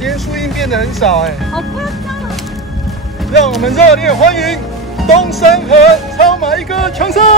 今天树荫变得很少哎，好夸张啊！让我们热烈欢迎东山河超马一哥强森。啊？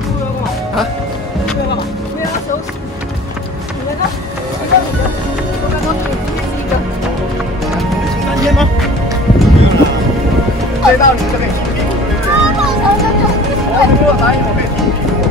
不要干嘛？不要休息。你们呢？你们你们，我刚刚给你是一个。三天吗？不用了，接到你就可以出屁股。啊，好长的脚。我如果答应我可以出屁股，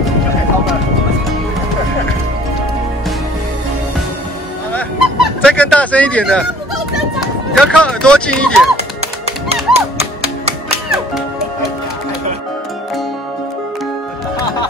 更大声一点的，不够挣扎。要靠耳朵近一点。哈哈哈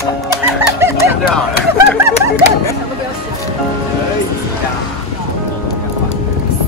这样就好了。想都不要想。可以呀。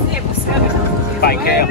你也不是那个想。百 K 啊。